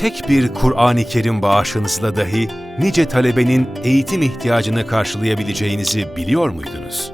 tek bir Kur'an-ı Kerim bağışınızla dahi nice talebenin eğitim ihtiyacını karşılayabileceğinizi biliyor muydunuz?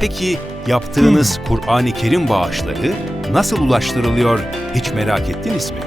Peki yaptığınız Kur'an-ı Kerim bağışları nasıl ulaştırılıyor hiç merak ettiniz mi?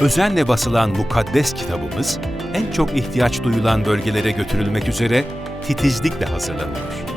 Özenle basılan mukaddes kitabımız en çok ihtiyaç duyulan bölgelere götürülmek üzere titizlikle hazırlanıyor.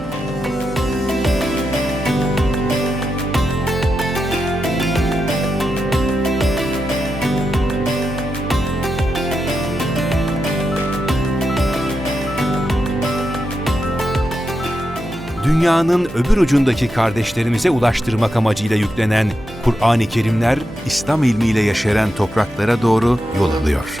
Dünyanın öbür ucundaki kardeşlerimize ulaştırmak amacıyla yüklenen Kur'an-ı Kerimler İslam ilmiyle yaşayan topraklara doğru yol alıyor.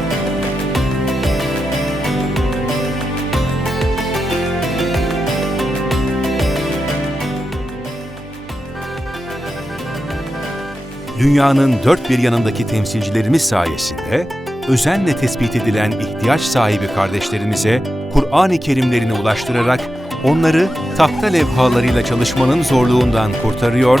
Dünyanın dört bir yanındaki temsilcilerimiz sayesinde özenle tespit edilen ihtiyaç sahibi kardeşlerimize Kur'an-ı Kerimlerini ulaştırarak onları tahta levhalarıyla çalışmanın zorluğundan kurtarıyor,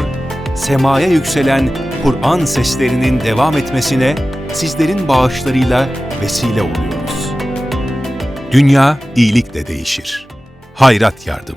semaya yükselen Kur'an seslerinin devam etmesine sizlerin bağışlarıyla vesile oluyoruz. Dünya iyilikle değişir. Hayrat yardım.